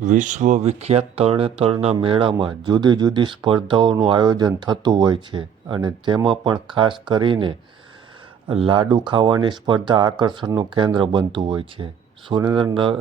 વિશ્વવિખ્યાત તરણેતરના મેળામાં જુદી જુદી સ્પર્ધાઓનું આયોજન થતું હોય છે અને તેમાં પણ ખાસ કરીને લાડુ ખાવાની સ્પર્ધા આકર્ષણનું કેન્દ્ર બનતું હોય છે.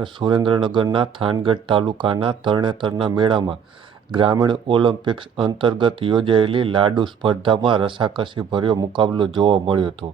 સુરેન્દ્રનગરના થાનગઢ તાલુકાના તરણેતરના મેળામાં ગ્રામીણ ઓલિમ્પિક્સ અંતર્ગત યોજાયેલી લાડુ સ્પર્ધામાં રસાકસીભર્યો મુકાબલો જોવા મળ્યો હતો.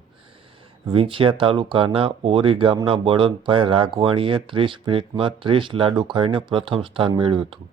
વિંછિયા તાલુકાના ઓરી ગામના બળવંતભાઈ રાઘવાણીએ ત્રીસ મિનિટમાં ત્રીસ લાડુ ખાઈને પ્રથમ સ્થાન મેળવ્યું હતું.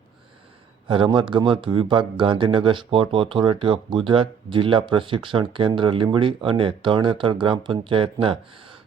રમતગમત વિભાગ, Gandhinagar sport authority of Gujarat, જિલ્લા પ્રશિક્ષણ કેન્દ્ર લીંબડી અને તરણેતર ગ્રામ પંચાયતના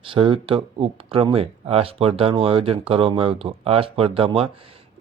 સંયુક્ત ઉપક્રમે આ સ્પર્ધાનું આયોજન કરવામાં આવ્યું હતું. આ સ્પર્ધામાં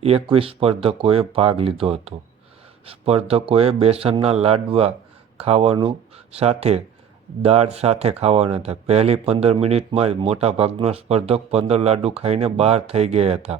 એકવીસ સ્પર્ધકોએ ભાગ લીધો હતો. સ્પર્ધકોએ બેસનના લાડવા ખાવાનું સાથે દાળ સાથે ખાવાના હતા. પહેલી પંદર મિનિટમાં જ મોટાભાગનો સ્પર્ધક પંદર લાડુ ખાઈને બહાર થઈ ગયા હતા.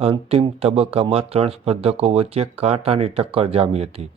અંતિમ તબક્કામાં ત્રણ સ્પર્ધકો વચ્ચે કાંટાની ટક્કર જામી હતી.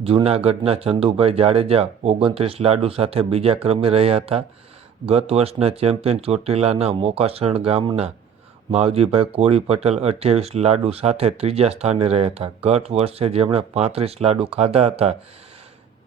જૂનાગઢના ચંદુભાઈ જાડેજા ઓગણત્રીસ લાડુ સાથે બીજા ક્રમે રહ્યા હતા. ગત વર્ષના ચેમ્પિયન ચોટીલાના મોકાસણ ગામના માવજીભાઈ કોળી પટેલ અઠ્યાવીસ લાડુ સાથે ત્રીજા સ્થાને રહ્યા હતા. ગત વર્ષે જેમણે પાંત્રીસ લાડુ ખાધા હતા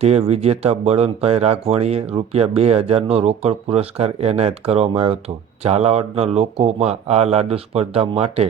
તે વિજેતા બળવંતભાઈ રાઘવાણીએ રૂપિયા બે હજારનો રોકડ પુરસ્કાર એનાયત કરવામાં આવ્યો હતો. ઝાલાવાડના લોકોમાં આ લાડુ સ્પર્ધા માટે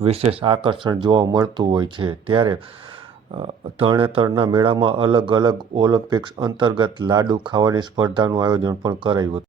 વિશેષ આકર્ષણ જોવા મળતું હોય છે. ત્યારે તરણેતરના મેળામાં અલગ અલગ ઓલિમ્પિક્સ અંતર્ગત લાડુ ખાવાની સ્પર્ધાનું આયોજન પણ કરાયું હતું.